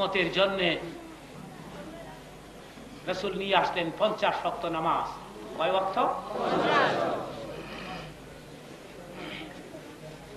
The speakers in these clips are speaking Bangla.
মতের জন্য রসুল নিয়ে আসলেন পঞ্চাশ শক্ত নামাজ। কয় অর্থ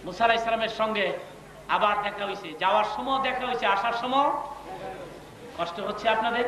মুসা ইসলামের সঙ্গে আবার দেখা হয়েছে যাওয়ার সময় দেখা হয়েছে আসার সময়? কষ্ট হচ্ছে আপনাদের?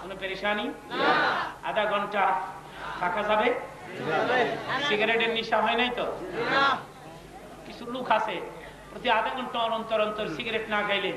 কোনো পেরেশানি? আধা ঘণ্টা থাকা যাবে? সিগারেটের নেশা হয় নাই তো? কিছু লোক আছে প্রতি আধা ঘণ্টা অন্তর অন্তর সিগারেট না খাইলে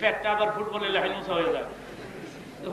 পেটটা আবার লাইনুস হয়ে যায়।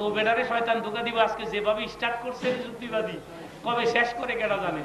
ও বেটারে শয়তান ধোকা দিব, আজকে যেভাবে স্টার্ট করছে যুক্তিবাদী, কবে শেষ করে জানে?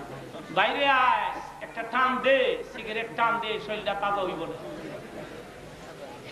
বাইরে আয়, একটা টান দে, সিগারেট টান দে, শরীরটা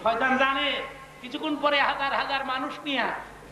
শয়তান জানে, কিছুক্ষণ পরে হাজার হাজার মানুষ নিয়ে,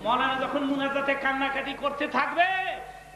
মলানা যখন মুনাজাতে কান্নাকাটি করতে থাকবে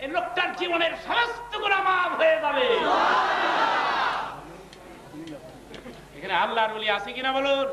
এই লোকটার জীবনের সমস্ত গুণা হয়ে যাবে। এখানে আল্লাহর বলি আছে কিনা বলুন?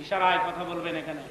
ইশারায় কথা বলবেন এখানে।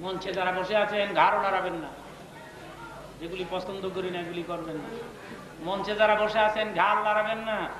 মঞ্চে যারা বসে আছেন ঘাড়ও নাড়াবেন না। যেগুলি পছন্দ করি না, এগুলি করবেন না। মঞ্চে যারা বসে আছেন, ঘাড় নাড়াবেন না।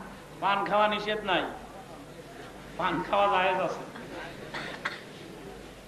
পান খাওয়া নিষেধ নাই। পান খাওয়া জায়েজ আছে।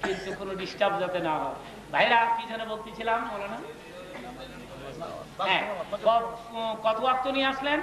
কিন্তু কোনো ডিস্টার্ব যাতে না হয়। ভাইরা, কি যেন বলতেছিলাম, বলো না। কত ওয়াক্ত নিয়ে আসলেন?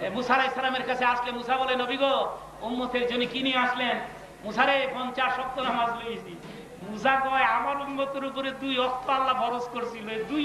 এ, মুসা আলাইহিস সালামের কাছে আসলে মুসা বলে নবী গো উম্মতের জন্য কি নিয়ে আসলেন? মুসারে পঞ্চাশ শক্ত নামাজ লইছি। মুসা কয় আমার উম্মতের উপরে দুই অক্ত আল্লাহ করছিল দুই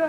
না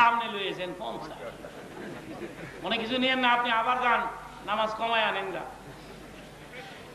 আপনি লইয়েছেন পঞ্চাশ। মনে কিছু নিয়েন না আপনি আবার যান নামাজ কমায় আনেন গা।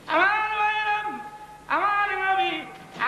আমার আমার নবী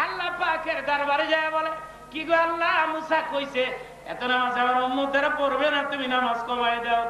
আল্লাহ পাকের দরবারে যায় বলে কি গো আল্লাহ, মুসা কইছে, এত নামাজ আমার উম্মতেরা পড়বে না, তুমি নামাজ কমাই দাও।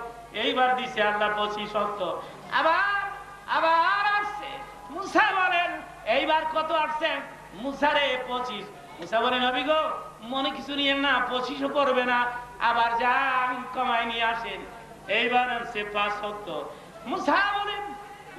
এইবার দিছে আল্লাহ পঁচিশ শক্ত। আবার আবার আসছে। মুসা বলেন, এইবার কত আসছে? মুসারে পঁচিশ। মুসা বলেন নবী গো, মনে কিছু নিয়ে না, পঁচিশও পড়বে না। আবার যান কমাই নিয়ে আসেন। এইবার আনছে পাঁচ শক্ত। মুসা বলেন,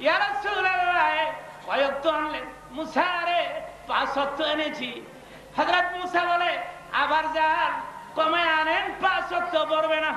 ইয়া কয়েক তো আনলেন? মুসারে পাঁচ শক্ত এনেছি। হযরত মুসা বলে, আবার যান কমে আনেন, পাঁচ শক্ত পড়বে না।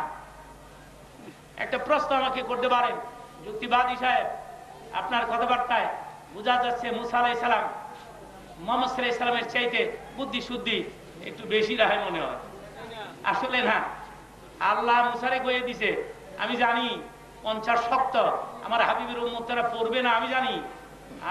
একটা প্রশ্ন আমাকে করতে পারেন। যুক্তিবাদী সাহেব, আপনার কথাবার্তায় বোঝা যাচ্ছে মুসা আলাই সালাম, মোহাম্মদ সাল্লামের চাইতে বুদ্ধি শুদ্ধি একটু বেশি রায় মনে হয়। আসলে না, আল্লাহ মুসারে কয়ে দিছে, আমি জানি পঞ্চাশ শক্ত আমার হাবিবের উম্মতরা পড়বে না, আমি জানি।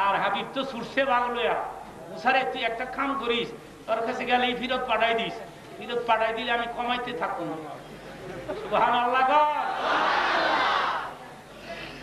আর হাবিব তো সুরসে বাগলোয়া মুসারে, তুই একটা কাম করিস তোর কাছে গেলে এই ফিরত পাঠাই দিস। ফিরত পাঠাই দিলে আমি কমাইতে থাকব না আল্লাহ।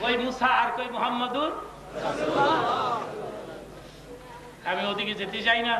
কই মুসা আর কই মোহাম্মদুর আমি ওদিকে যেতে চাই না।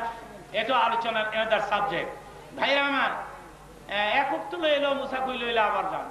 এটা আলোচনার সাবজেক্ট ভাইরা আমার উক্ত লইল মুসা আবার যান।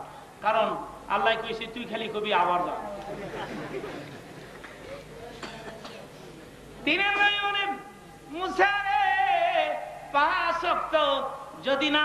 কারণ আল্লাহ কইছে, তুই খালি কবি, আবার যান। দিনের নয়নে মুসারে যদি না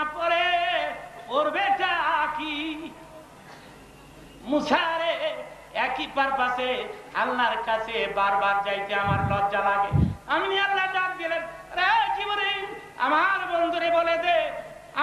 কি? মুসারে একই পারপাসে আল্লাহর কাছে বারবার যাইতে আমার লজ্জা লাগে। আমি আল্লাহ ডাক দিলেন, রে জিবরিল, আমার বন্ধুরে বলে দে,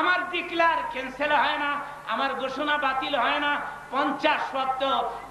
আমার ডিক্লার ক্যান্সেল হয় না, আমার ঘোষণা বাতিল হয় না পঞ্চাশ শব্দ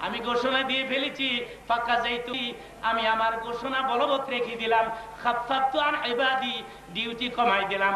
আমি ঘোষণা দিয়ে ফেলেছি, ফাঁকা যাইতু আমি আমার ঘোষণা বলবৎ রেখে দিলাম। ডিউটি কমাই দিলাম।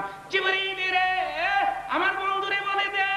আমার বন্ধুরে বলে দে,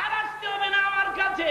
আর আসতে হবে না আমার কাছে।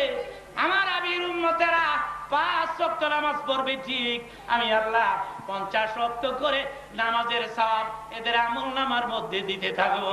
আমার আবির উম্মতেরা পাঁচ শক্ত নামাজ পড়বে ঠিক। আমি আল্লাহ পঞ্চাশ শক্ত করে নামাজের সব এদের আমল নামার মধ্যে দিতে থাকব।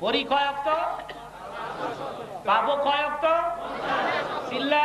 পরি কয়ক্ত? পাবো কয়ক্ত? চিল্লা।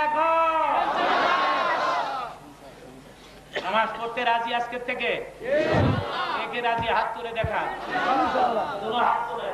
নামাজ পড়তে রাজি আজকের থেকে? একে রাজি হাত তুলে দেখা হাত তুলে।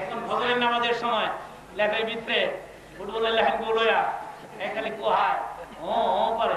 এখন ফজরের নামাজের সময়। লেখার ভিতরে। ফুটবলের লেখেন গোলয়া এখানে কোহায়। ও ও করে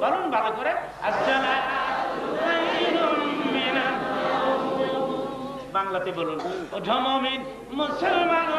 বলুন ভালো করে বাংলাতে বলুন ও ধমমিন মুসলমান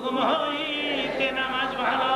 ঘুম হইতে নামাজ ভালো।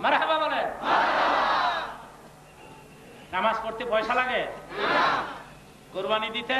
মারহাবা বলেন। নামাজ পড়তে পয়সা লাগে? কোরবানি দিতে?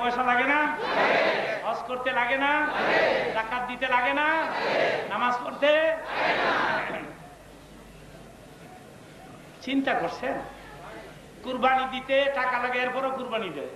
পয়সা লাগে না? করতে লাগে না? নামাজ পড়তে? চিন্তা করছেন? কুরবানি দিতে টাকা লাগে, এরপরও কুরবানি দেয়।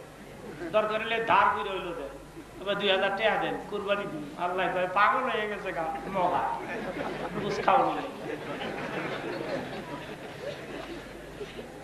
দরকার হলে ধার করে হইল দেয়। দুই হাজার টাকা দেন, কুরবানি দিন। আল্লাহ পাগল হয়ে গেছে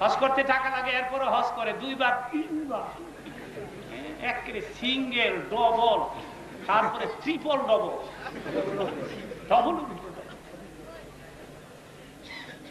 হজ করতে টাকা লাগে, এরপরও হজ করে দুইবার। তিনবার একেবারে সিঙ্গেল, ডবল, তারপরে ট্রিপল ডবল। ডবল।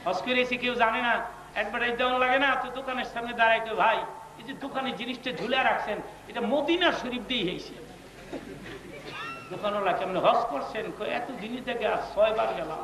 হজ করেছি, কেউ জানে না অ্যাডভার্টাইজ দেওয়া লাগে না, তো দোকানের সামনে দাঁড়াই কেউ, ভাই, এই যে দোকানে জিনিসটা ঝুলে রাখছেন, এটা মদিনা শরীফ দিয়ে হয়েছে। দোকানওয়ালা কেমন হজ করছেন এত দিনই থেকে আর ছয়বার গেলাম।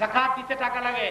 জাকাত দিতে টাকা লাগে।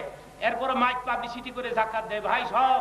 এরপরে মাইক পাবলিসিটি করে জাকাত দেয়। ভাই, সব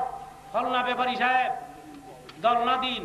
ফলনা ব্যাপারী সাহেব দল না দিন,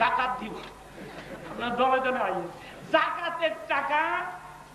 জাকাত দিব। আপনার দলে দলে জাকাতের টাকা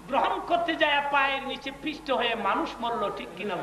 গ্রহণ করতে যায় পায়ের নিচে, পিষ্ট হয়ে মানুষ মরলো, ঠিক কিনা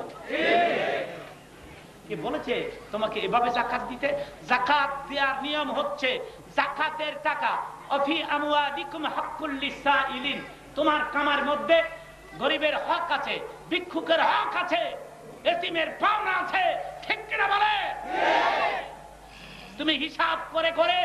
কে বলেছে তোমাকে এভাবে জাকাত দিতে? জাকাত দেওয়ার নিয়ম হচ্ছে, জাকাতের টাকা, অফি আমওয়ালিকুম হাক্কুল লিসাইলিন, তোমার কামার মধ্যে গরিবের হক আছে, ভিক্ষুকের হক আছে, এতিমের পাওনা আছে, ঠিক কিনা বলে? তুমি হিসাব করে করে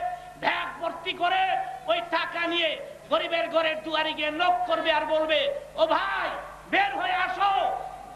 ব্যাগ ভর্তি করে, ওই টাকা নিয়ে গরিবের ঘরের দুয়ারে গিয়ে নক করবে আর বলবে, ও ভাই, বের হয়ে আসো,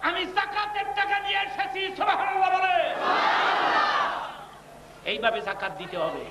আমি জাকাতের টাকা নিয়ে এসেছি এইভাবে জাকাত দিতে হবে।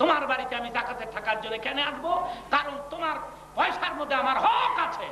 তোমার বাড়িতে আমি জাকাতের টাকার জন্য কেন আসব? কারণ তোমার পয়সার মধ্যে আমার হক আছে।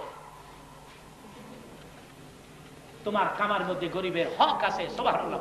তোমার কামার মধ্যে গরিবের হক আছে, সুবহানাল্লাহ।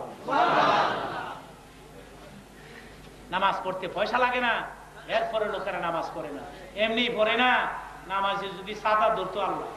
নামাজ পড়তে পয়সা লাগে না, এরপরে লোকেরা নামাজ পড়ে না। এমনি পড়ে না, নামাজে যদি সাদা ধরতো আল্লাহ।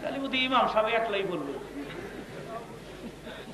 তাহলে বুদ্ধি ইমাম সব একলাই বলবে।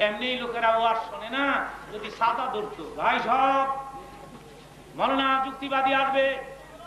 এমনি লোকেরা ওয়াজ শোনে না, যদি সাদা ধরতো। ভাই সব মরনা যুক্তিবাদী আসবে,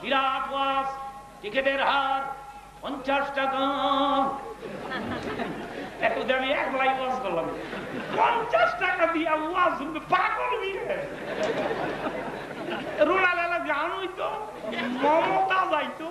বিরাট ওয়াজ, টিকেটের হার পঞ্চাশ টাকা। আমি এক লাই করলাম, পঞ্চাশ টাকা দিয়ে পাগল হইতো, মমতা যাইতো।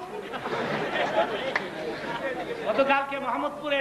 গতকালকে মোহাম্মদপুরে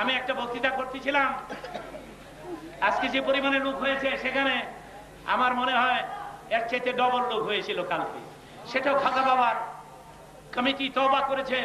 আমি একটা বক্তৃতা করতেছিলাম। আজকে যে পরিমাণে লোক হয়েছে, সেখানে আমার মনে হয় এর চাইতে ডবল লোক হয়েছিল কালকে। সেটাও খাজা বাবার কমিটি তবা করেছে।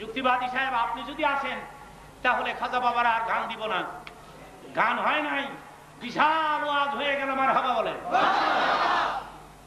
যুক্তিবাদী সাহেব, আপনি যদি আসেন তাহলে খাজা বাবার আর গান দিব না। গান হয় নাই? বিশাল ওয়াজ হয়ে গেল আমার হাবা বলে।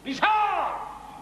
বিশাল!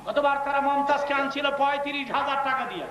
গতবার তারা মমতাজকে আনছিল পঁয়ত্রিশ হাজার টাকা দিয়ে।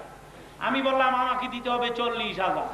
আমি বললাম, আমাকে দিতে হবে চল্লিশ হাজার।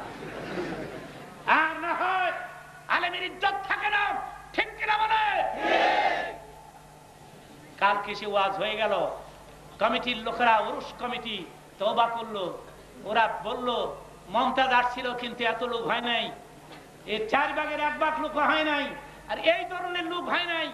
আর না হয় আলেমের ইজ্জত থাকে না, ঠিক কিনা বলে? কালকে সে ওয়াজ হয়ে গেল? কমিটির লোকেরা উরুস কমিটি তবা করল। ওরা বলল মমতাজ আসছিল কিন্তু এত লোক হয় নাই। এর চার ভাগের এক ভাগ লোক হয় নাই। আর এই ধরনের লোক হয় নাই।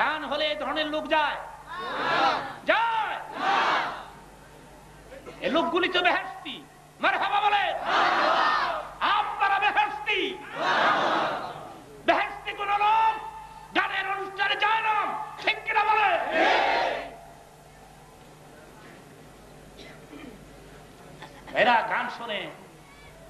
গান হলে এই ধরনের লোক যায়। লোকগুলি তো বেহেস্তি হাবা বলে। আপনারা কোন লোক গানের অনুষ্ঠানে যায় না। ঠিক কিনা বলে? এরা গান শোনে।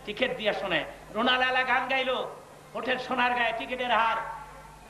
টিকিট দিয়ে শোনে। রোনালালা গান গাইলো। হোটেল সোনার গায়ে টিকিটের হার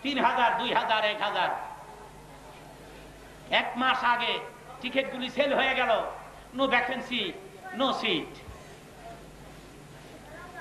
তিন হাজার, দুই হাজার, এক হাজার। এক মাস আগে টিকিটগুলি সেল হয়ে গেল। No vacancy, no seat.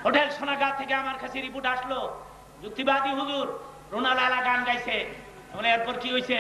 Hotel সোনাগা থেকে আমার কাছে রিপোর্ট আসলো। যুক্তিবাদী হুজুর রোনালালা গান গাইছে। মানে এরপর কি হয়েছে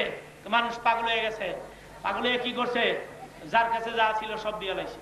মানুষ পাগল হয়ে গেছে। পাগল হয়ে কি করছে? যার কাছে যা ছিল সব দিয়ে লাইছে।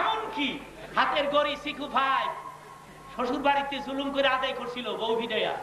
এমন কি? হাতের গড়ি সিকু ফাইভ শ্বশুর বাড়িতে জুলুম করে আদায় করছিল বউ বিদায়া।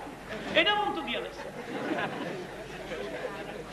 এটা মন্ত দিয়ে গেছে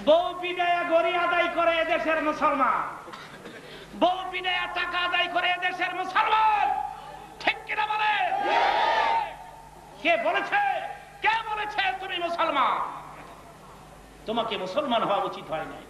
বউ বিদায়া গড়ি আদায় করে এদেশের মুসলমান। বউ বিদায়া টাকা আদায় করে এদেশের মুসলমান। ঠিক কিনা বলে? কে বলেছে? কে বলেছে তুমি মুসলমান? তোমাকে মুসলমান হওয়া উচিত হয় নাই।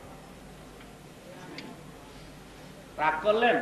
রাগ করলেন?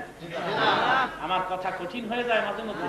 আমার কথা কঠিন হয়ে যায় মাঝে মধ্যে।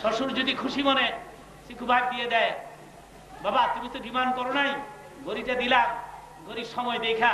শ্বশুর যদি খুশি মনে ভাগ দিয়ে দেয় বাবা তুমি তো ডিমান্ড করো নাই গড়িটা দিলাম গড়ির সময় দেখা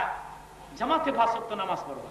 জামাতে ফাঁসক্ত নামাজ পড়ব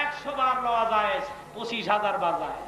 একশো বার লওয়া যায় পঁচিশ হাজার বার যায়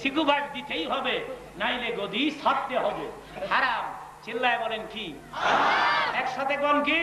শিখু ভাগ দিতেই হবে নাইলে গদি ছাড়তে হবে। হারাম। চিল্লায় বলেন কি? একসাথে কোন কি?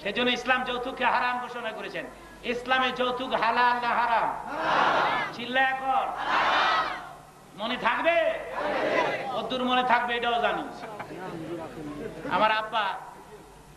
সেজন্য ইসলাম যৌতুককে হারাম ঘোষণা করেছেন। ইসলামে যৌতুক হালাল না হারাম? চিল্লা এখন মনে থাকবে? কদ্দুর মনে থাকবে, এটাও জানি। আমার আব্বা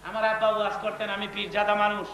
আমার আব্বা ওয়াজ করতেন, আমি পীরজাদা মানুষ,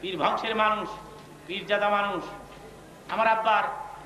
পীর বংশের মানুষ, পীরজাদা মানুষ। আমার আব্বার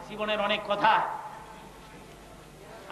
জীবনের অনেক কথা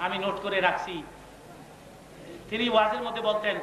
আমি নোট করে রাখছি। তিনি ওয়াজের মধ্যে বলতেন,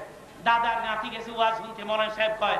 দাদার নাতি গেছে ওয়াজ শুনতে মরান সাহেব কয়,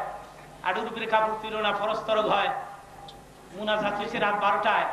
আডুর উপরে কাপড় তুল না ফরস্তরক হয়। মুনা যাচ্ছে রাত বারোটায়।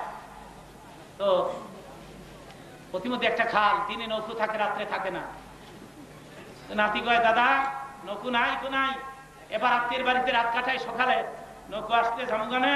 তো প্রতিমধ্যে একটা খাল, দিনে নৌকো থাকে, রাত্রে থাকে না। নাতি কয়, দাদা, নৌকো নাই তো নাই। এবার আত্মীয় বাড়িতে রাত কাটায় সকালে। নৌকো আসলে জামুগানে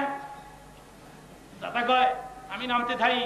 দাদা কয়, আমি নামতে থাই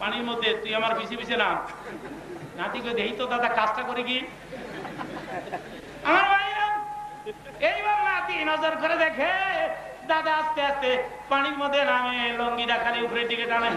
পানির মধ্যে, তুই আমার পিছিয়ে পিছিয়ে নাম। নাতি কয় দেখি তো দাদা, কাজটা করে কি? এইবার নাতি নজর করে দেখে, দাদা আস্তে আস্তে পানির মধ্যে নামে, লঙ্গিটা খালি উপরের দিকে টানে।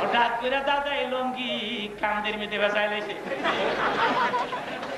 হঠাৎ করে দাদা এই লঙ্গি কান্দের মেতে বেসাই লাইছে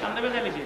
কান্দে বেসাই লাইছে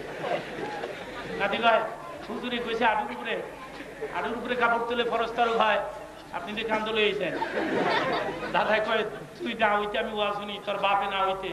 নাতি কয়, হুজুরি কইছে, আডুর উপরে আডুর উপরে কাপড় তুলে ফরস্তার হয় আপনি যে কান্দ লইছেন দাদা কয়, তুই না হইতে আমি ওয়াজ শুনি, তোর বাপে না হইতে,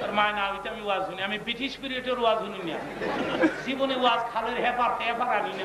তোর মায় না হইতে আমি ওয়াজ শুনি, আমি ব্রিটিশ পিরিয়ডের ওয়াজ শুনি না। জীবনে ওয়াজ খালের হেপার হেপার আনি না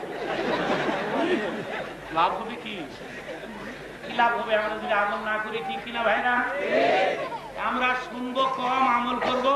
লাভ হবে কি? লাভ হবে? আমরা যদি আমল না করি, ঠিক কিনা ভাইরা? আমরা শুনব, কম আমল করব।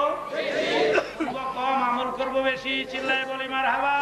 কম আমল করব বেশি। চিল্লায় বলি মার হাবা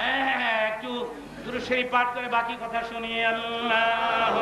হ্যাঁ হ্যাঁ, হ্যাঁ, একটু দুরু সেই পাঠ করে বাকি কথা শুনিয়ে আল্লাহ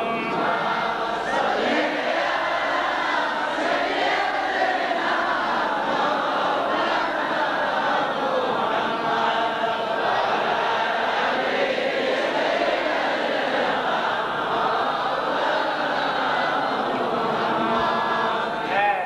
হ্যাঁ।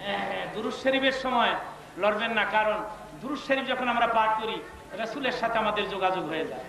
হ্যাঁ, হ্যাঁ, সময় লড়বেন না কারণ দুরুদ শরীফ যখন আমরা পাঠ করি, রাসুলের সাথে আমাদের যোগাযোগ হয়ে যায়।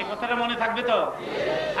এই কথাটা মনে থাকবে তো?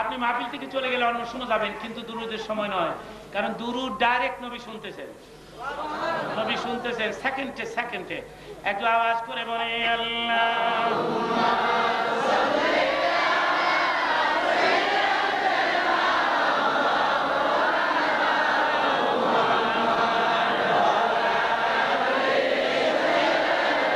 আপনি মাহফিল থেকে চলে গেলে অন্য শুনে যাবেন, কিন্তু দুরুদের সময় নয়, কারণ দুরুদ ডাইরেক্ট নবী শুনতেছেন। নবী শুনতেছেন সেকেন্ডে সেকেন্ডে একটু আওয়াজ করে বলে আল্লাহ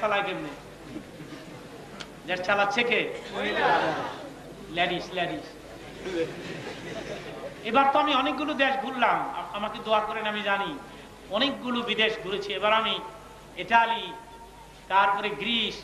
দেড় কেমনে? দেড় চালাচ্ছে কে? লেডিস লেডিস এবার তো আমি অনেকগুলো দেশ ঘুরলাম আমাকে দোয়া করেন আমি জানি। অনেকগুলো বিদেশ ঘুরেছি। এবার আমি ইটালি তারপরে গ্রিস,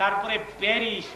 তারপরে প্যারিস,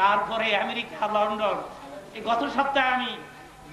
তারপরে আমেরিকা, লন্ডন। এই গত সপ্তাহে আমি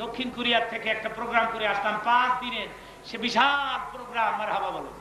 দক্ষিণ কোরিয়ার থেকে একটা প্রোগ্রাম করে আসলাম। পাঁচ দিনের সে বিশাল প্রোগ্রাম আমার হাবা বলো।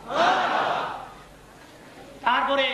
তারপরে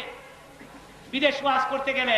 বিদেশ ওয়াজ করতে গেলে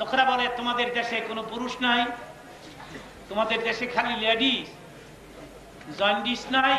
লোকেরা বলে, তোমাদের দেশে কোনো পুরুষ নাই, তোমাদের দেশে খালি লেডিস, জন্ডিস নাই।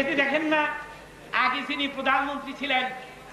এতে দেখেন না, আগে যিনি প্রধানমন্ত্রী ছিলেন,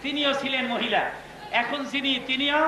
তিনিও ছিলেন মহিলা। এখন যিনি, তিনিও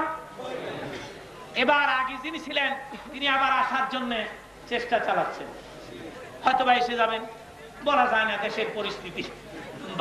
এবার আগে যিনি ছিলেন, তিনি আবার আসার জন্য চেষ্টা চালাচ্ছেন। হয়তো বা এসে যাবেন, বলা যায় না দেশের পরিস্থিতি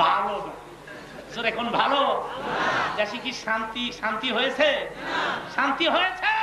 ভালো না। এখন ভালো। দেশে কি শান্তি শান্তি হয়েছে? শান্তি হয়েছে?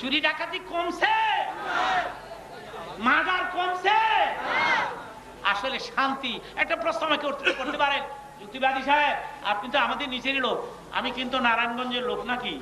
চুরি ডাকাতি কমছে? মার্ডার কমছে? আসলে শান্তি, একটা প্রশ্ন আমাকে করতে পারেন। যুক্তিবাদী সাহেব, আপনি তো আমাদের নিচেরই লোক। আমি কিন্তু নারায়ণগঞ্জের লোক নাকি?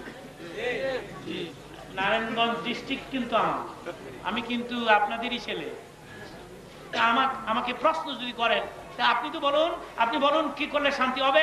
নারায়ণগঞ্জ ডিস্ট্রিক্ট কিন্তু আমার। আমি কিন্তু আপনাদেরই ছেলে। আমাকে প্রশ্ন যদি করেন তা আপনি তো বলুন, আপনি বলুন কি করলে শান্তি হবে?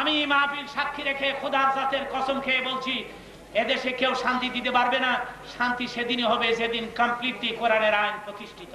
আমি মাহফিল সাক্ষী রেখে খোদার জাতের কসম খেয়ে বলছি, এদেশে কেউ শান্তি দিতে পারবে না। শান্তি সেদিনই হবে, যেদিন কমপ্লিটলি কোরআনের আইন প্রতিষ্ঠিত।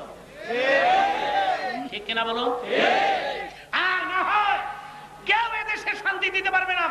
ঠিক কিনা আর না হয় কেউ এদেশে শান্তি দিতে পারবে না।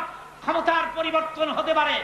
ক্ষমতার পরিবর্তন হতে পারে,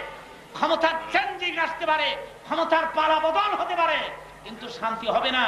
ক্ষমতার চেঞ্জিং আসতে পারে, ক্ষমতার পালা বদল হতে পারে, কিন্তু শান্তি হবে না।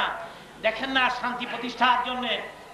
দেখেন না শান্তি প্রতিষ্ঠার জন্য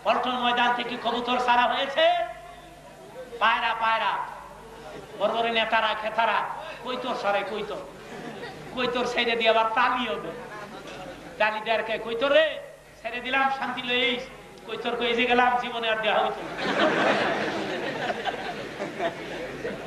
পল্টন ময়দান থেকে কবুতর সারা হয়েছে। পায়রা পায়রা। বড় বড় নেতারা, খেতারা, কৈতর সারে কৈতর। কৈতর ছেড়ে দিয়ে আবার তালি হবে। তালি দেয়ার কে কৈতর রে? ছেড়ে দিলাম, শান্তি লইস। কৈতর কই যে গেলাম, জীবনে আর দেওয়া হইতো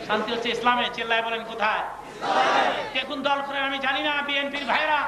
শান্তি হচ্ছে ইসলামে, চেল্লায় বলেন কোথায়? কে কোন দল করেন আমি জানি না, বিএনপির ভাইরা,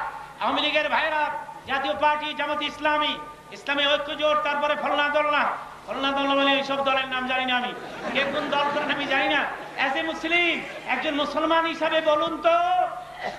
আওয়ামী লীগের ভাইরা, জাতীয় পার্টি, জামাত ইসলামী ইসলামী ঐক্য জোট তারপরে ফলনা দল না ফলনা দল বলে এইসব দলের নাম জানি না আমি। কে কোন দল করেন আমি জানি না। অ্যাজ এ মুসলিম একজন মুসলমান হিসাবে বলুন তো,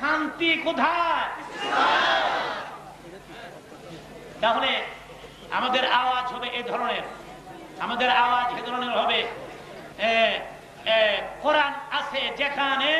শান্তি কোথায়? তাহলে আমাদের আওয়াজ হবে এ ধরনের। আমাদের আওয়াজ এ ধরনের হবে। কোরআন আছে যেখানে?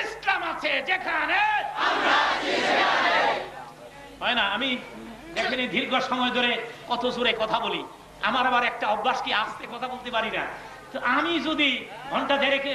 ইসলাম আছে যেখানে? হয় না? আমি দেখেনি দীর্ঘ সময় ধরে কত জোরে কথা বলি। আমার আবার একটা অভ্যাস কি আস্তে কথা বলতে পারি না। তো আমি যদি ঘণ্টা দেড়েকে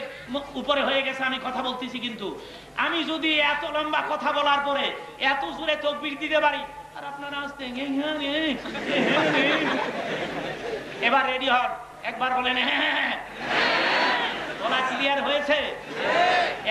উপরে হয়ে গেছে, আমি কথা বলতেছি কিন্তু। আমি যদি এত লম্বা কথা বলার পরে এত জোরে তকবির দিতে পারি, আর আপনারা আসতে এবার রেডি হন। একবার বলেন হ্যাঁ বলা ক্লিয়ার হয়েছে?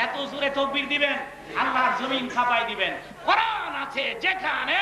এত জোরে তকবির দিবেন, আল্লাহর জমিন খাপাই দিবেন। কোরআন আছে যেখানে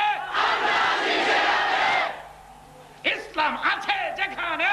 ইসলাম আছে যেখানে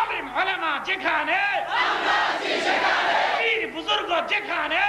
আলিম ওলামা যেখানে পীর বুজুর্গ যেখানে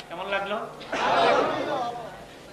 কেমন লাগল?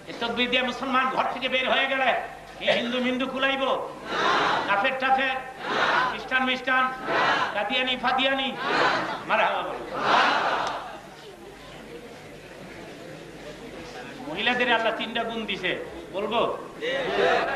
এই তকবির দিয়ে মুসলমান ঘর থেকে বের হয়ে গেলে কি হিন্দু মিন্দু কুলাইব। কাফের টাফের খ্রিস্টান মিস্টান কাদিয়ানি ফাদিয়ানি। মারা মহিলাদের আল্লাহ তিনটা গুণ দিছে। বলব?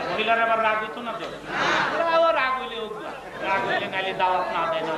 মহিলারা আবার রাগ হইতো না তো? রাগ হইলে। রাগ হইলে নাইলে দাওয়াত না দেয় না।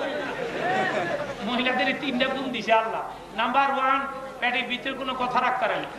মহিলাদের তিনটা গুণ দিছে আল্লাহ। নাম্বার ওয়ান পেটের ভিতরে কোনো কথা রাখতে পারে না।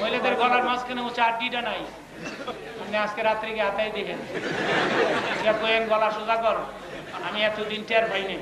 মহিলাদের গলার মাঝখানে ও চারটিটা নাই। আজকে রাত্রে গিয়ে হাতাই দেখেন। গলা সোজা কর, আমি এতদিন টের পাইনি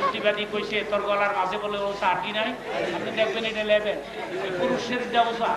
প্রতিবাদী কইছে, তোর গলার মাঝে বলে ও চারটি নাই। আপনি দেখবেন এটা লেবেন। পুরুষের ব্যবসা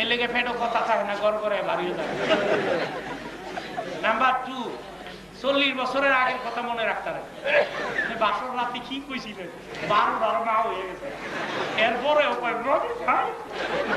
এর লেগে ফেটো কথা থাকে না, গড় করে বাড়িয়ে যায় নাম্বার টু চল্লিশ বছরের আগের কথা মনে রাখতে হবে। বাসর রাতে কি কইছিলেন? বারো বারো না হয়ে গেছে। এরপরে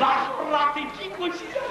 বাসর রাতে কি কইছিলেন?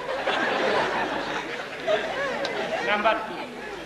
নাম্বার টু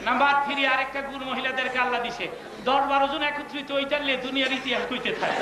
নাম্বার থ্রি আরেকটা গুণ মহিলাদেরকে আল্লাহ দিছে। দশ বারো জন একত্রিত হইতারলে দুনিয়ার ইতিহাস কইতে থাকে।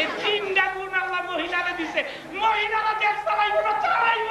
এই তিনটা গুণ আল্লাহ মহিলারা দিছে। মহিলারা দেশ চালাইব না, চালাইব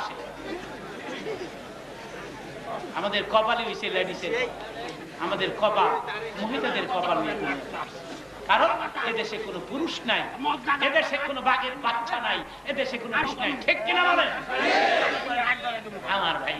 হাসেন আমাদের কপালে হয়েছে লেডিসের আমাদের কপাল, মহিলাদের কপাল নিয়ে কারণ এদেশে কোনো পুরুষ নাই, এদেশে কোনো বাঘের বাচ্চা নাই, এদেশে কোনো পুরুষ নাই। ঠিক কিনা বলে? আমার ভাই।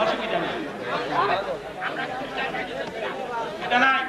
অসুবিধা নেই। এটা নাই।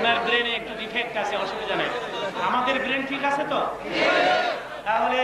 ওনার ব্রেনে একটু ডিফেক্ট আছে, অসুবিধা নেই। আমাদের ব্রেন ঠিক আছে তো? তাহলে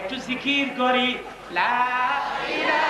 একটু জিকির করি। লা লা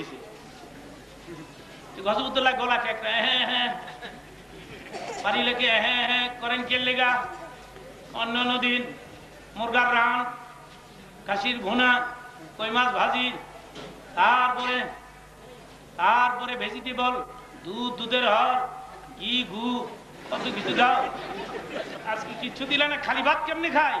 আজকে কিচ্ছু দিলে না, খালি ভাত কেমনি খায়?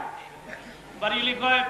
বাড়ি কয়,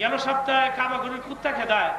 গেল সপ্তাহে কাবা করে কুত্তা খেদায়।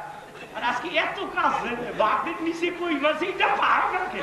আর আজকে এত কাজ নিচে কই এইটা পাও রাখে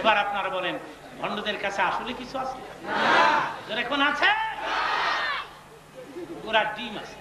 এবার আপনারা বলেন, ভণ্ডদের কাছে আসলে কিছু আছে? এখন আছে? ওরা ডিম আছে।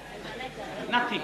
নাথিং।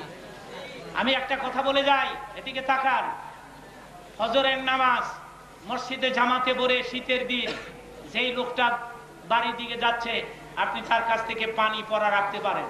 আমি একটা কথা বলে যাই, এদিকে তাকান। হজরের নামাজ, মসজিদে জামাতে পড়ে শীতের দিন, যেই লোকটা বাড়ির দিকে যাচ্ছে, আপনি তার কাছ থেকে পানি পরা রাখতে পারেন,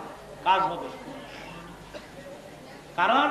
কাজ হবে। কারণ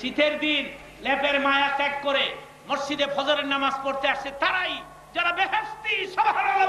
শীতের দিন লেপের মায়া ত্যাগ করে মসজিদে ফজরের নামাজ পড়তে আসছে তারাই যারা বেহেস্তি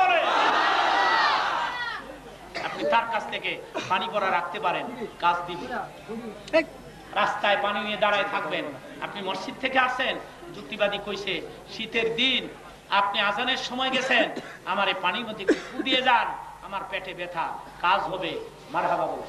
বলে। আপনি তার কাছ থেকে পানি পরা রাখতে পারেন, কাজ দিবে রাস্তায় পানি নিয়ে দাঁড়ায় থাকবেন। আপনি মসজিদ থেকে আসেন যুক্তিবাদী কইছে, শীতের দিন, আপনি আজানের সময় গেছেন, আমার এই পানির মধ্যে দিয়ে যান, আমার পেটে ব্যথা, কাজ হবে, মারহাবা বলে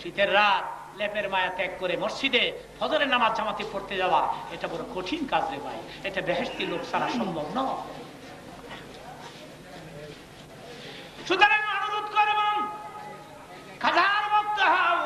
শীতের রাত, লেপের মায়া ত্যাগ করে মসজিদে ফজরের নামাজ জামাতে পড়তে যাওয়া, এটা বড় কঠিন কাজ রে ভাই, এটা বেহেস্তি লোক ছাড়া সম্ভব নয় সুতরাং অনুরোধ করবেন খাজার ভক্ত হও,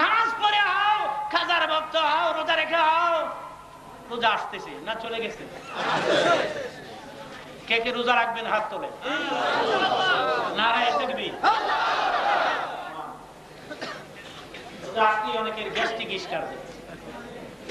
নামাজ পড়ে হও খাজার ভক্ত, হও, রোজা রেখে হও। রোজা আসতেছে, না চলে গেছে? কে কে রোজা রাখবেন, হাত তোলে। নারায় দেখবি অনেকের গ্যাস্ট্রিক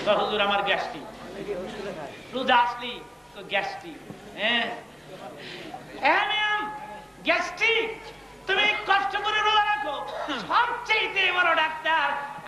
তো হুজুর, আমার গ্যাস্ট্রিক। রোজা আসলেই তো গ্যাস্ট্রিক হ্যাঁ? হ্যাঁ গ্যাস্ট্রিক। তুমি কষ্ট করে রোজা রাখো। সবচেয়ে বড় ডাক্তার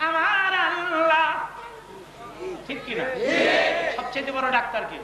আমার আল্লাহ। ঠিক কিনা সবচেয়ে বড় ডাক্তার কে?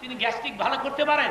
তিনি গ্যাস্ট্রিক ভালো করতে পারেন?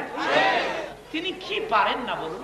তিনি কি পারেন না বলুন।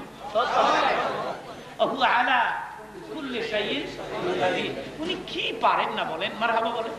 উনি কি পারেন না বলেন? বলেন।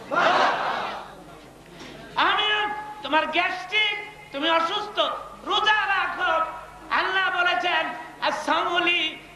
আমি তোমার গ্যাস্ট্রিক, তুমি অসুস্থ, রোজা রাখো। আল্লাহ বলেছেন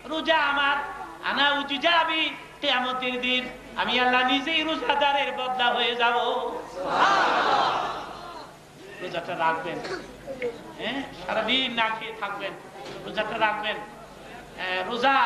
রোজা আমার। আনা দিন আমি আল্লাহ নিজেই বদলা হয়ে যাব। হ্যাঁ? রোজা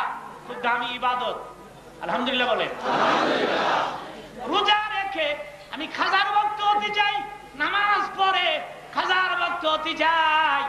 ইবাদত। আলহামদুলিল্লাহ বলে রোজা রেখে আমি খাজার ভক্ত হতে চাই অনুমতি চাই।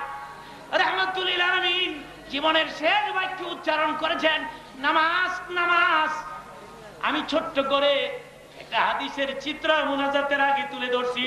রহমতুল্লিল আলমিন জীবনের শেষ বাক্য উচ্চারণ করেছেন, নামাজ নামাজ। আমি ছোট্ট করে একটা হাদিসের চিত্র মুনাজাতের আগে তুলে ধরছি।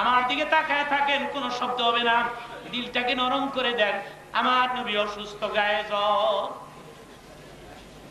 আমার দিকে তাকায় থাকেন, কোনো শব্দ হবে না। দিলটাকে নরম করে দেন। আমার নবী অসুস্থ গায়ে জ্বর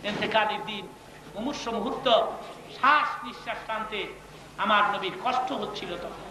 এতেকালের দিন, মুমূর্ষ মুহূর্ত, শ্বাস নিঃশ্বাস টানতে আমার নবীর কষ্ট হচ্ছিল তখন।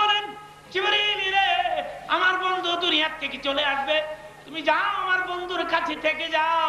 বলেন আমার বন্ধু দুনিয়ার থেকে চলে আসবে। তুমি যাও আমার বন্ধুর কাছে থেকে যাও।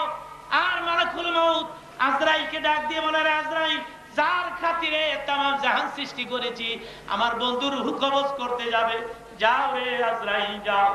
আর মালাকুল মউত আজরাইলকে ডাক দিয়ে বলে রে আজরাইল, যার খাতিরে তামাম জাহান সৃষ্টি করেছি, আমার বন্ধুর রূহ কবজ করতে যাবে। যাও রে আজরাইল, যাও।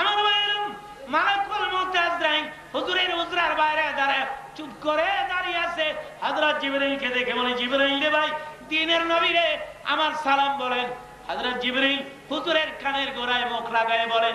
আমার ভাইয়েরা, মালাকুল আজরাইল হুজুরের বাইরে দাঁড়ায়, চুপ করে দাঁড়িয়ে আছে। হযরত জিবরাইলকে দেখে বলে, জিবরাইল রে ভাই, দিনের নবী রে আমার সালাম বলেন। হযরত জিবরিল হুজুরের কানের গোড়ায় মুখ লাগায় বলে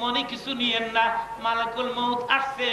মনে কিছু নিয়েন না, মালাকুল আসছে,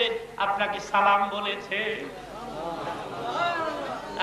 আপনাকে সালাম বলেছে।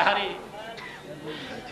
আরে,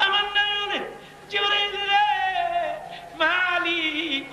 আমার বলে জিবরিল রে, মালি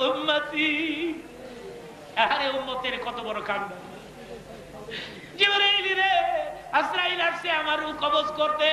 উম্মতি। আরে, উম্মতের কত বড় কাণ্ড। জিবরাইল রে, আজরাইল আসছে আমার কবজ করতে,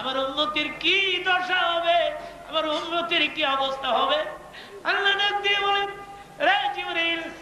আমার উন্নতির কি দশা হবে? আমার উন্নতির কি অবস্থা হবে? আল্লাহ দিয়ে বলেন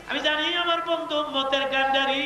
আমি জানি আমার বন্ধু উম্মতের কান্ডারি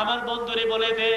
আমার বন্ধুরে বলে দে,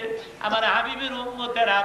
আমার হাবিবের উম্মতেরা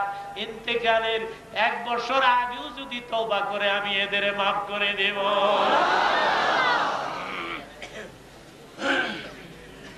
ইন্তেকালের এক বছর আগেও যদি তওবা করে, আমি এদের মাফ করে দেব।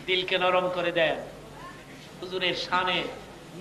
দিলকে নরম করে দেন। হুজুরের শানে,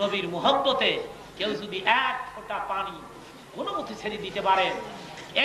নবীর মোহব্বতে কেউ যদি এক ফোঁটা পানি কোনো মতে ছেড়ে দিতে পারেন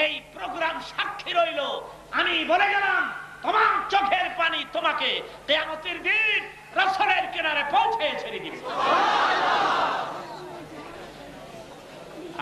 এই প্রোগ্রাম সাক্ষী রইল। আমি বলে গেলাম, তোমার চোখের পানি তোমাকে কেয়ামতের দিন রসলের কিনারে পৌঁছে ছেড়ে দিবে।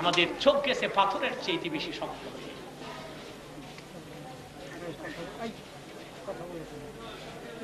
আমাদের চোখ গেছে পাথরের চেয়ে বেশি শক্ত।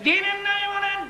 দিনের নাই বলেন।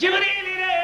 জিবরিল রে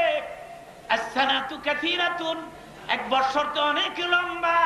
আসসানাতু কাসীরাতুন। এক বছর তো অনেক লম্বা।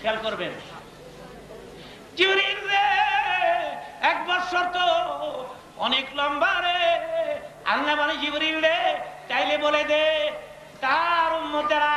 খেয়াল করবেন এক বছর তো অনেক লম্বা রে। আল্লাহ বলে, জিবরিল রে, তাইলে বলে দে, তার উম্মতেরা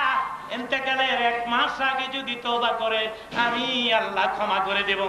এতেকালের এক মাস আগে যদি তওবা করে, আমি আল্লাহ ক্ষমা করে দেব।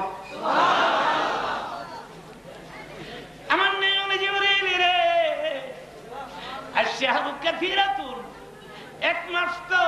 আমার নেই জিবরিল রে। আর শাহরু কাথিরাতুন এক মাস তো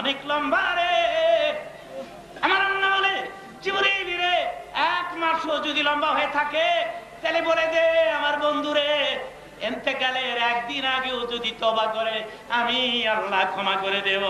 অনেক লম্বা রে। আমার আল্লাহ বলে জিবরিল রে এক মাসও যদি লম্বা হয়ে থাকে, তাহলে বলে দে আমার বন্ধুরে একদিন যদি তবা করে, আমি আল্লাহ ক্ষমা করে দেব।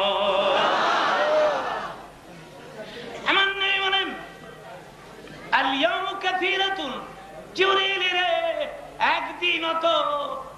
একদিন তো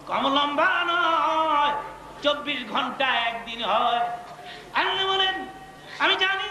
কম লম্বা নয়। চব্বিশ ঘণ্টা একদিন হয়। আল্লাহ বলেন, আমি জানি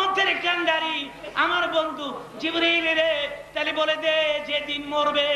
মধ্যে কান্ডারি আমার বন্ধু জিবরিল রে, তাহলে বলে দে, যেদিন মরবে,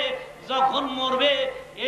যখন মরবে,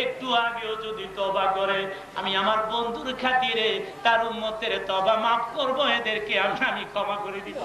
একটু আগেও যদি তবা করে, আমি আমার বন্ধুর খাতিরে তার উম্মতের তবা মাফ করব, এদেরকে আমি আমি ক্ষমা করে দিব।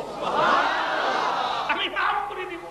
আমি মাফ করে দিব।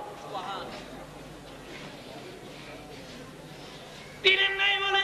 দিলেন নাই বলে?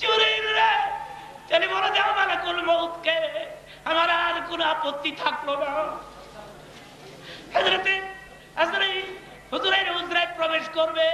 চুরির তাহলে বলে দাও মালাকুল মৌতকে, আমার আর কোনো আপত্তি থাকল না। হাজরাতে আজরাইল হুজুরের প্রবেশ করবে।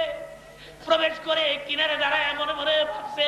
প্রবেশ করে কিনারে দাঁড়ায় মনে মনে ভাবছে,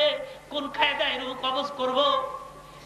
কোন কায়দায় রূপ কবজ করব?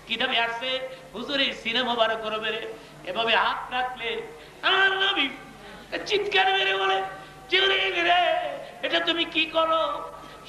কীভাবে আসছে? হুজুরের সিনেমা বারো করবে, এভাবে হাত রাখলে আমার নবী চিৎকার মেরে বলে, জিবরিল এটা তুমি কি করো?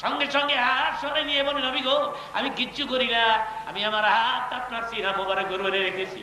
সঙ্গে সঙ্গে হাত সরে নিয়ে বলে নবী গো, আমি কিচ্ছু করি না। আমি আমার হাত আপনার সিনা মোবারক করে রেখেছি।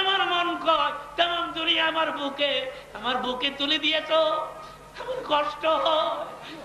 আমার মন কয়, তেমন দুনিয়া আমার বুকে আমার বুকে তুলে দিয়েছ। আমার কষ্ট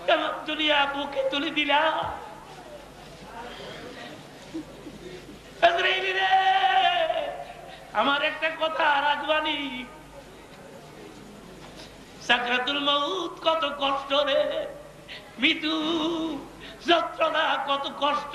তেমন দুনিয়া বুকে তুলে দিলা আমার একটা কথা রাজবাণী সাকরাতুল মউত কত কষ্ট রে। মৃত্যু, যন্ত্রণা, কত কষ্ট।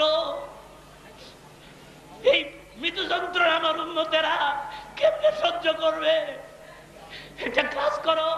এই মৃত্যু যন্ত্রণা আমার উন্নতেরা কেমনে সহ্য করবে? এটা কাজ করো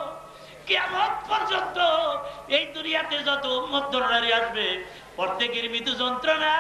যত আসবে, প্রত্যেকের যন্ত্রণা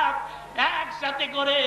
একসাথে করে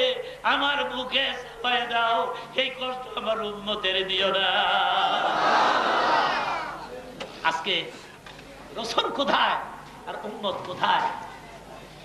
আমার এই কষ্ট আমার উম্মতের দিও না। আজকে কোথায়? আর উম্মত কোথায়?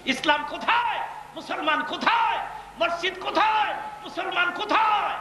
ইসলাম কোথায়? মুসলমান কোথায়? মসজিদ কোথায়? মুসলমান কোথায়?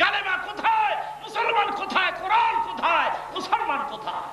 কালেমা কোথায়? মুসলমান কোথায়? কোরআন কোথায়? মুসলমান কোথায়?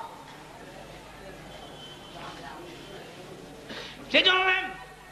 সেজন্য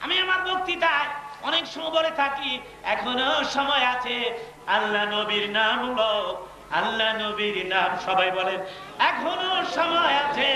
আমি আমার বক্তৃতায় অনেক সময় বলে থাকি, এখনও সময় আছে, আল্লাহ নবীর নাম হলো আল্লাহ নবীর নাম সবাই বলেন। এখনও সময় আছে।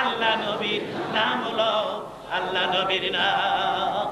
আল্লাহ নবীর নাম হলো আল্লাহ নবীর নাম।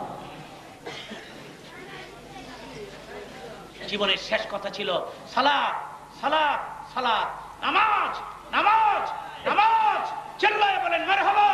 জীবনের শেষ কথা ছিল সালাদ সালাদ সালাদ নামাজ নামাজ নামাজ। চিল্লায় বলেন মার হলো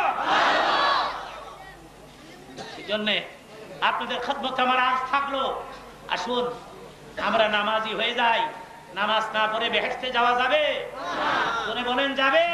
সেই জন্যে আপনাদের খদমত আমার আজ থাকল। আসুন, আমরা নামাজি হয়ে যাই। নামাজ না পড়ে বেহেস্তে যাওয়া যাবে? জোরে বলেন যাবে?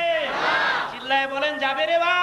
চিল্লায় বলেন, যাবে রে বা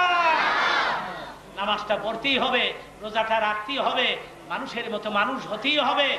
নামাজটা পড়তেই হবে, রোজাটা রাখতেই হবে, মানুষের মতো মানুষ হতেই হবে।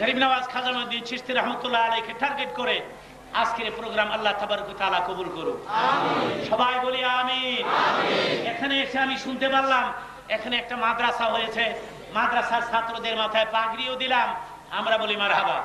গরিব নওয়াজ খাজা মদ্দিন চিশতি রহমতুল্লাহ আলাইকে টার্গেট করে আজকের প্রোগ্রাম আল্লাহ তাআলা কবুল করুক। সবাই বলি আমিন। এখানে এসে আমি শুনতে পারলাম এখানে একটা মাদ্রাসা হয়েছে। মাদ্রাসার ছাত্রদের মাথায় পাগড়িও দিলাম। আমরা বলি মারহাবা।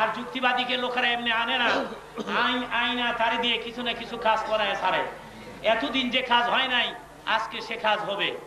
আর যুক্তিবাদীকে লোকেরা এমনি আনে না। আইন আইনা তারে দিয়ে কিছু না কিছু কাজ করায় সারে। এতদিন যে কাজ হয় নাই আজকে সে কাজ হবে।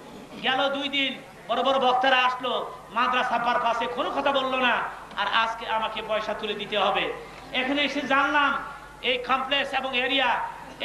গেল দুই দিন বড় বড় বক্তারা আসলো মাদ্রাসা পার পাশে কোনো কথা বলল না। আর আজকে আমাকে পয়সা তুলে দিতে হবে। এখানে এসে জানলাম, এই কমপ্লেক্স এবং এরিয়া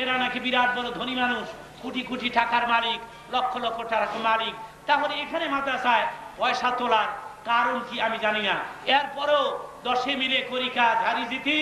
এরা নাকি বিরাট বড় ধনী মানুষ, কোটি কোটি টাকার মালিক, লক্ষ লক্ষ টাকার মালিক। তাহলে এখানে মাদ্রাসায় পয়সা তোলার কারণ কি আমি জানি না। এরপরও দশে মিলে করি কাজ, হারি জিতি?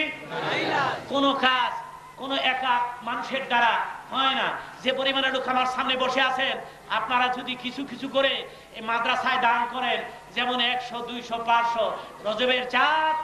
কোন কাজ কোন একা মানুষের দ্বারা হয় না। যে পরিমাণে লোক আমার সামনে বসে আছেন, আপনারা যদি কিছু কিছু করে এই মাদ্রাসায় দান করেন, যেমন একশো, দুইশো, পাঁচশো, রজবের চাঁদ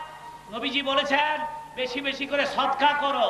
নবীজি বলেছেন বেশি বেশি করে সৎকা করো,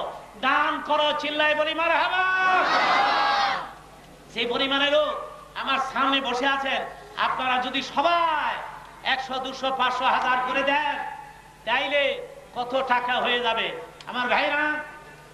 দান করো চিল্লাই বলি মার সেই পরিমাণে লোক আমার সামনে বসে আছেন। আপনারা যদি সবাই একশো, দুশো, পাঁচশো হাজার করে দেন, তাইলে কত টাকা হয়ে যাবে? আমার ভাইরা,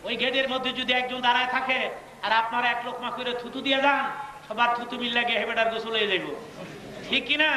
ওই গেটের মধ্যে যদি একজন দাঁড়ায় থাকে আর আপনারা এক লোকমা করে থুতু দিয়ে যান, সবার থুতু মিল লাগে হেবেটার গোসল হয়ে যাইব। ঠিক কিনা?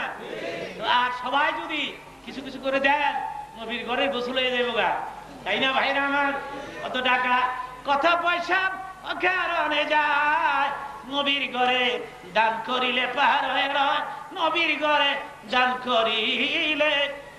আর সবাই যদি কিছু কিছু করে দেন, নবীর ঘরের গোসল হয়ে যাইব গা। তাই না ভাইরা আমার? কত টাকা কত পয়সা কারণে যায়। নবীর ঘরে দান করিলে পাহাড় হয়ে রয়, নবীর ঘরে দান করিলে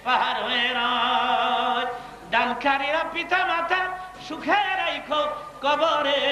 পাহাড় হয়ে রয়। দানকারীরা পিতা মাতা সুখে রাইখো কবরে,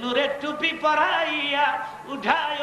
নূরের টুপি পরাইয়া উঠায়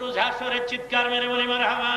রোজা সরে চিৎকার মেরে বলি মারহামা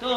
তো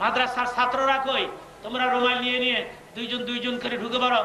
মাদ্রাসার ছাত্ররা কই? তোমরা রুমাল নিয়ে নিয়ে দুইজন দুইজন করে ঢুকে পারো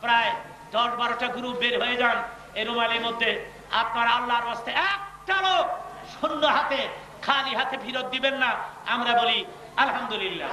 প্রায় দশ বারোটা গ্রুপ বের হয়ে যান এই রুমালের মধ্যে। আপনার আল্লাহর রাস্তায় একটা লোক শূন্য হাতে, খালি হাতে ফিরত দিবেন না। আমরা বলি, আলহামদুলিল্লাহ।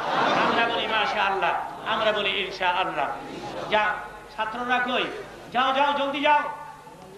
আমরা বলি মাশা আল্লাহ আমরা বলি ইনশা আল্লাহ যা, ছাত্ররা কই? যাও যাও, জলদি যাও।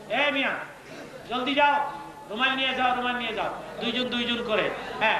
এ মিয়া, জলদি যাও। রুমাল নিয়ে যাও, রুমাল নিয়ে যাও। দুইজন দুইজন করে হ্যাঁ।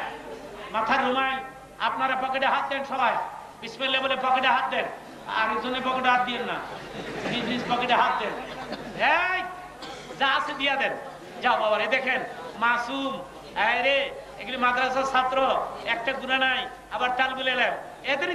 মাথার রুমাল, আপনারা পকেটে হাত দেন সবাই। বিসমিল্লাহ বলে পকেটে হাত দেন। আরেকজনের পকেটে হাত দিয়েন না। নিজ পকেটে হাত দেন। এই, যা আছে দিয়া দেন। যাও বাবা রে দেখেন, মাসুম রে, এগুলি মাদ্রাসার ছাত্র, একটা গুণা নাই, আবার টাল বলে এলাম।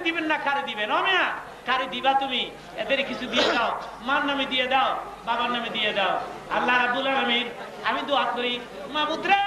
দিবেন না, কারে দিবেন? অমিয়া কারে দিবা তুমি? এদের কিছু দিয়ে দাও। মার নামে দিয়ে দাও, বাবার নামে দিয়ে দাও। আল্লাহ রাবুল আলমিন, আমি দোয়া করি মাবুদ্রে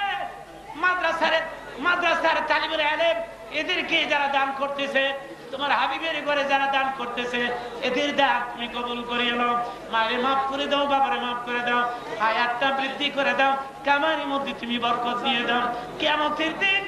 মাদ্রাসারে, মাদ্রাসার তালিবের আলেম, এদেরকে যারা দান করতেছে তোমার হাবিবের ঘরে যারা দান করতেছে, এদের দান তুমি কবুল করে এলো মায়ের মাফ করে দাও, বাবারে মাফ করে দাও, হায়াতটা বৃদ্ধি করে দাও কামারের মধ্যে তুমি বরকত দিয়ে দাও। কেমতের দিন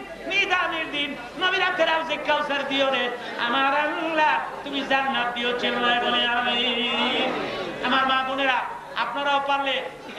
আপনারাও পারলে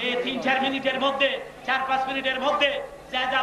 এই তিন, চার মিনিটের চার, পাঁচ মিনিটের যা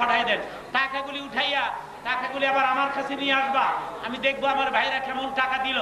পাঠাই দেন। টাকাগুলি উঠাইয়া টাকাগুলি আবার আমার কাছে নিয়ে আসবা। আমি দেখব আমার ভাইরা কেমন টাকা দিল।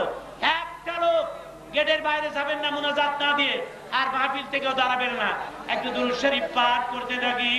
একটা লোক গেটের বাইরে যাবেন না, মুনাজাত না দিয়ে আর মাহফিল থেকেও দাঁড়াবেন না। একটু দুরুদ শরীফ পাঠ করতে থাকি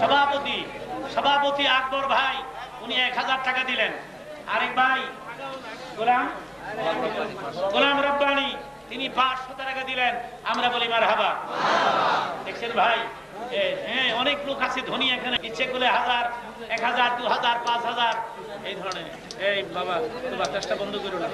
সভাপতি সভাপতি আকবর ভাই, উনি এক হাজার টাকা দিলেন। আরেক ভাই গোলাম? রব্বানি, তিনি পাঁচশো টাকা দিলেন। আমরা বলি মার হাবা দেখছেন ভাই? হ্যাঁ অনেক লোক আছে ধনী এখানে। ইচ্ছে করলে হাজার, এক হাজার, দু হাজার, পাঁচ হাজার। এই ধরনের। এই বাবা তো বাতাসটা বন্ধ করো না।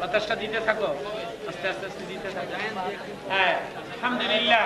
বাতাসটা দিতে থাকো। আস্তে আস্তে আস্তে দিতে থাকো। হ্যাঁ আলহামদুলিল্লাহ।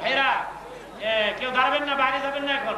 ভাইরা কেউ দাঁড়াবেন না, বাইরে যাবেন না এখন।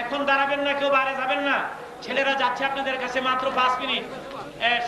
এখন দাঁড়াবেন না, কেউ বাইরে যাবেন না। ছেলেরা যাচ্ছে আপনাদের কাছে মাত্র পাঁচ মিনিট।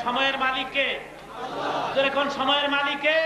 সময়ের মালিককে। এখন সময়ের মালিককে।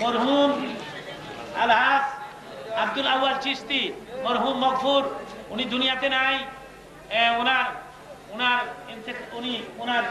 মরহুম আলহাস আব্দুল আউয়াল চিস্তি, মরহুম মকফুর, উনি দুনিয়াতে নাই। ওনার ওনার উনি, ওনার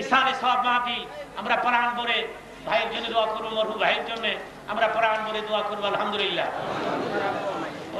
ইসানে সব মাহফিল। আমরা প্রাণ ভরে ভাইয়ের জন্য দোয়া করব, মরহুম ভাইয়ের জন্য আমরা প্রাণ ভরে দোয়া করব, আলহামদুলিল্লাহ।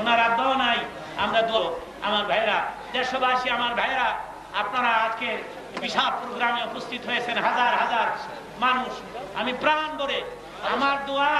ওনার আব্বাও নাই, আমরা দোয়া আমার ভাইরা দেশবাসী, আমার ভাইরা আপনারা আজকে বিশাল প্রোগ্রামে উপস্থিত হয়েছেন, হাজার হাজার মানুষ। আমি প্রাণ ভরে, আমার দোয়া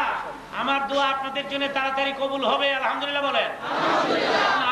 আমার দোয়া আপনাদের জন্য তাড়াতাড়ি কবুল হবে, আলহামদুলিল্লাহ বলেন।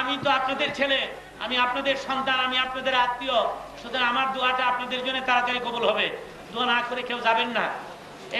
আমি তো আপনাদের ছেলে, আমি আপনাদের সন্তান, আমি আপনাদের আত্মীয়, সুতরাং আমার দোয়াটা আপনাদের জন্য তাড়াতাড়ি কবুল হবে। দোয়া না করে কেউ যাবেন না।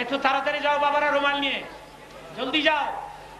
একটু তাড়াতাড়ি যাও বাবারা রুমাল নিয়ে। জলদি যাও।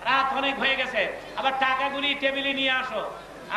রাত অনেক হয়ে গেছে। আবার টাকাগুলি টেবিলে নিয়ে আসো।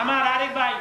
আমার আরেক ভাই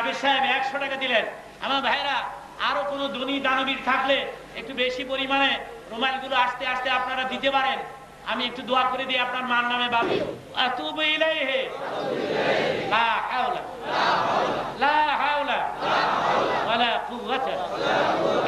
আবির সাহেব, একশো টাকা দিলেন। আমার ভাইরা, আরও কোনো ধনী দানবীর থাকলে একটু বেশি পরিমাণে রুমালগুলো আস্তে আস্তে আপনারা দিতে পারেন। আমি একটু দোয়া করে দিই আপনার মার নামে বাবু। লা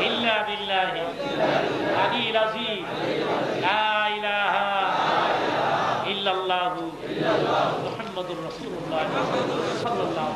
ইল্লা বিল্লাহি আলিল আযীম লা ইলাহা ইল্লাল্লাহু মুহাম্মাদুর রাসূলুল্লাহ সাল্লাল্লাহু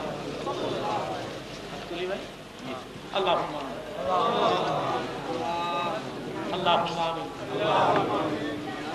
তুলি ভাই আল্লাহুম্মা আল্লাহুম্মা আমিন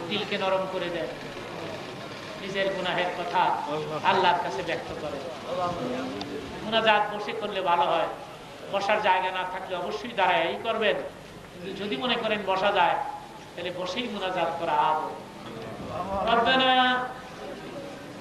দিলকে নরম করে দেয় নিজের গুনাহের কথা আল্লাহর কাছে ব্যক্ত করে মুনাজাত বসে করলে ভালো হয় বসার জায়গা না থাকলে অবশ্যই দাঁড়ায় এই করবেন কিন্তু যদি মনে করেন বসা যায় তাহলে বসেই মুনাজাত করা আব ربنا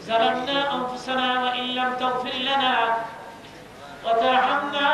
ظلمنا أنفسنا وإن لم تغفر لنا وترحمنا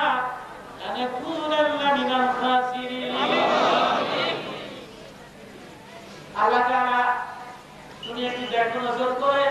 তুমি একটি দেখো নজর করে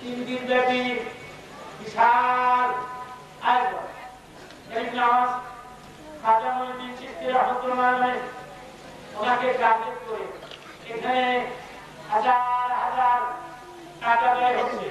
তিন দিন ব্যাপী বিশাল আয়োজন এই নামাজ খাজা মহিউদ্দিন চিস্তি রহমতুল্লাহ ওনাকে গার্জেন করে এখানে হাজার হাজার টাকা ব্যয় হচ্ছে।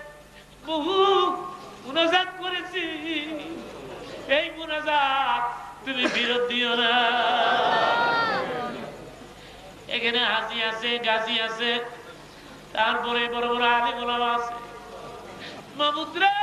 বহু মুনাজাত করেছি। এই তুমি দিও না। এখানে হাসি আছে আছে, তারপরে বড় বড় আলি গোলাম আছে। মামুদ্রে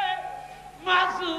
মাসু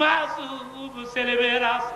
মাসু ছেলে মেয়েরা আছে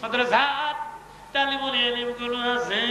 মাদ্রাসার তালিমুল এলিমগুলো আছে।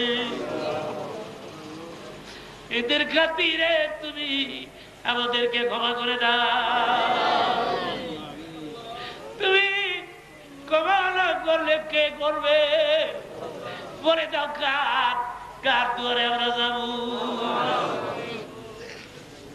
এদের খাতিরে তুমি আমাদেরকে ক্ষমা করে দাও। তুমি ক্ষমা না করলে কে করবে? বলে দাও কার কার দুয়ারে আমরা যাব।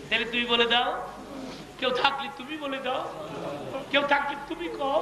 তাহলে তুমি বলে দাও, কেউ থাকলে তুমি বলে দাও, কেউ থাকলে তুমি কও,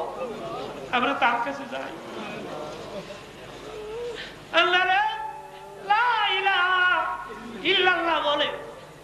আমরা তার কাছে যাই। আল্লাহ রে, লা ইলাহা ইল্লাল্লাহ বলে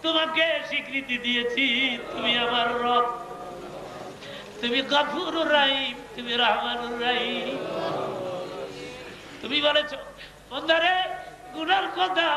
তোমাকে স্বীকৃতি দিয়েছি, তুমি আমার রব। তুমি গফুর রাহিম, তুমি রহমানুর রাহিম। তুমি বলেছ, বন্ধারে, গুনার কথা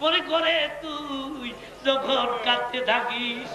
মনে করে তুই যখন কাঁদতে থাকিস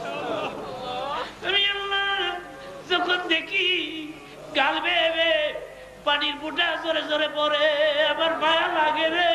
আল্লাহ যখন দেখি গাল বেয়ে পানির বুটা জোরে জোরে পরে আমার মায়া লাগে রে।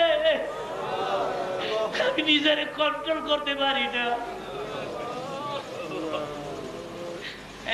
নিজের কন্ট্রোল করতে পারি না।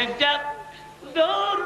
একটা দৌড়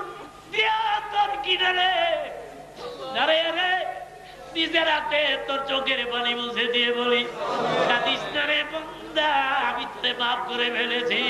দিয়া তোর কিনারে রে নিজের হাতে তোর চোখের পানি মুছে দিয়ে বলি রে বন্দা আমি তোরে মাফ করে ফেলেছি।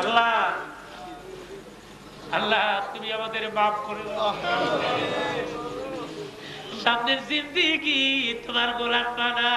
আল্লাহ। আল্লাহ তুমি আমাদের মাফ করে। সামনের জিন্দিগি তোমার গোলাম বানা।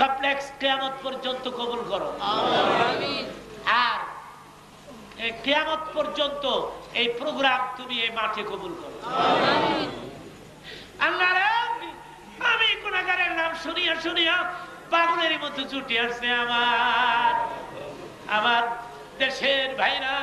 কমপ্লেক্স কেয়ামত পর্যন্ত কবুল করো। আর এই কেয়ামত পর্যন্ত এই প্রোগ্রাম তুমি এই মাঠে কবুল করো। আল্লাহ আমি গুণাগারের নাম শুনিয়া শুনিয়া পাগলের মতো ছুটে আসছে আমার। আমার দেশের ভাইরা,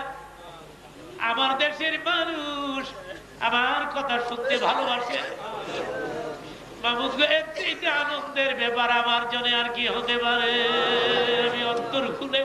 আমার দেশের মানুষ আমার কথা শুনতে ভালোবাসে। আনন্দের ব্যাপার আমার জন্য আর কি হতে পারে? আমি অন্তর খুলে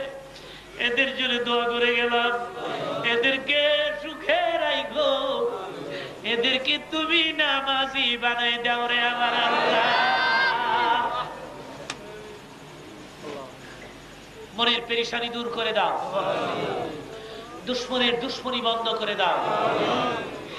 এদের জন্য দোয়া করে গেলাম। এদেরকে সুখে রাইখো। এদেরকে তুমি নামাজি বানাই দাও রে আমার আল্লাহ। মনের পেরেশানি দূর করে দাও। দুশ্মনের দুশ্মনী বন্ধ করে দাও।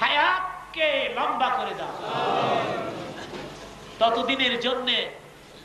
হায়াতকে লম্বা করে দাও। ততদিনের জন্য,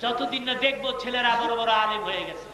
যতদিন না দেখব ছেলেরা বড় বড় আলেম হয়ে গেছে।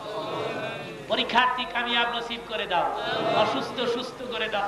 পরীক্ষার্থী কামিয়াব নসিব করে দাও। অসুস্থ সুস্থ করে দাও।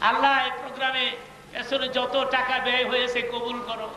আল্লাহ এই প্রোগ্রামে পেছনে যত টাকা ব্যয় হয়েছে কবুল করো।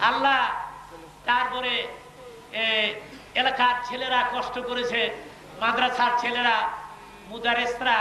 আল্লাহ তারপরে এলাকার ছেলেরা কষ্ট করেছে, মাদ্রাসার ছেলেরা, মুদারেসরা,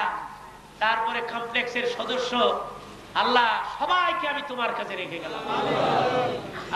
তারপরে কমপ্লেক্সের সদস্য। আল্লাহ, সবাইকে আমি তোমার কাছে রেখে গেলাম।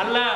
আল্লাহ,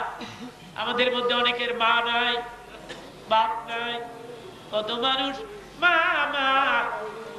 আমাদের মধ্যে অনেকের মা নাই, বাপ নাই, কত মানুষ মা মা,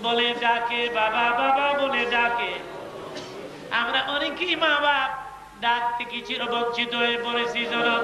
বলে ডাকে, বাবা বাবা, বলে ডাকে। আমরা অনেকেই মা, বাপ ডাক থেকে চির বঞ্চিত হয়ে পড়েছি জনম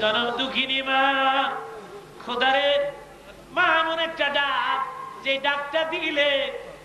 জনম দুঃখিনী মা। খোদারে মা এমন একটা ডাক, যে ডাকটা দিলে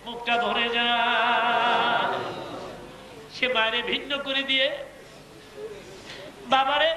মুখটা যায়। সে ভিন্ন করে দিয়ে, বাবারে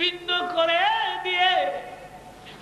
ভিন্ন করে দিয়ে,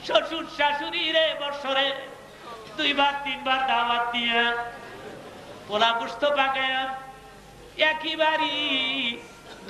শ্বশুর শাশুড়ি রে বৎসরে দুইবার, তিনবার দাওয়াত দিয়া, পোলা পুস্ত পাকায়া একই বাড়ি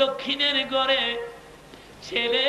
দক্ষিণের গড়ে, ছেলে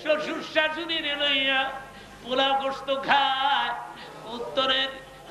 শ্বশুর শাশুড়ি রে লইয়া পোলা গোস্ত খায় উত্তরের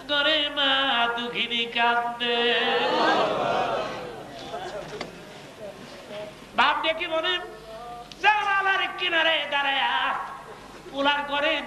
ঘরে মা দুঃখিনী কান্দে। বাপ ডেকে বলেন কিনারে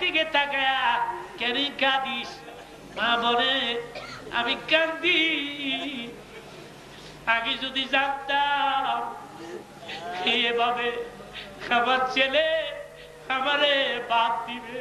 দিকে কাঁদিস? মা আমি কান্দি। আগে যদি জানতাম, এভাবে আমার ছেলে আমারে বাদ দিবে।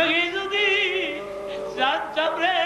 আগে যদি রে,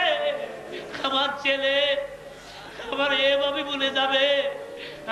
আমার ছেলে আমার এভাবে বলে যাবে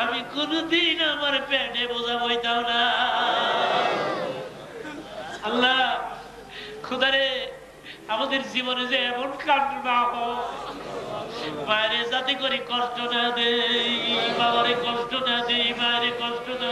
আমি কোনদিন আমার পেটে বোঝা বইতাম না। আল্লাহ খুদারে আমাদের জীবনে যে এমন কাণ্ড না হোক যাতে করে কষ্ট না বাবারে কষ্ট না মায়ের কষ্ট না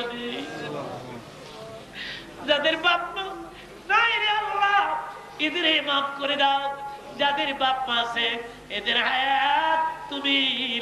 যাদের বাপ মা এদের মাফ করে দাও। যাদের বাপ মা আছে, এদের হায়াত তুমি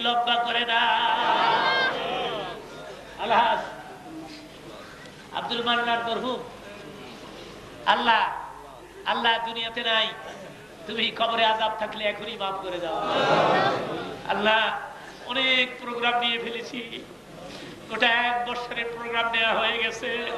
লম্বা করে দাও। আল্লাহ, আব্দুল মান্নার মরহুম, আল্লাহ আল্লাহ দুনিয়াতে নাই। তুমি কবরে আজাব থাকলে এখনই মাফ করে দাও। আল্লাহ, অনেক প্রোগ্রাম নিয়ে ফেলেছি। ওটা এক বছরের প্রোগ্রাম নেওয়া হয়ে গেছে।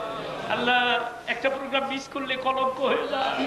আল্লাহ, একটা প্রোগ্রাম মিস করলে কলঙ্ক হয়ে যায়।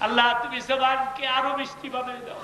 আল্লাহ, তুমি জবানকে আরও মিষ্টি বানিয়ে দাও।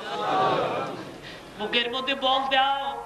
মুখের মধ্যে বল দাও।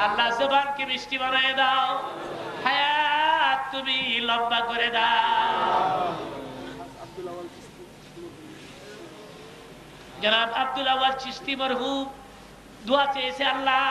আল্লাহ, জবানকে মিষ্টি বানিয়ে দাও। হায়াত তুমি লম্বা করে দাও। জনাব আব্দুল আওয়াল চিস্তি মরহুম, দোয়া চেয়েছে আল্লাহ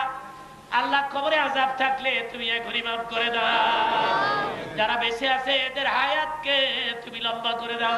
আল্লাহ খবরে আজাব থাকলে তুমি এখনই মাফ করে দাও। যারা বেঁচে আছে, এদের হায়াতকে তুমি লম্বা করে দাও।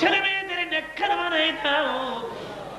ছেলে মেয়েদের নেককার বানাই দাও।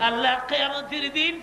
আল্লাহ কিয়ামতের দিন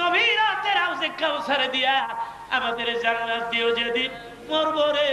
নবীর রাতের হাউসে কাউসারে দিয়া আমাদের জান্নাত দিও যেদিন মরবরে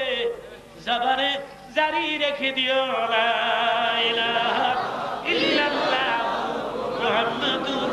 জবানে জারি রেখে দিও। লা ইলাহা محمد رسول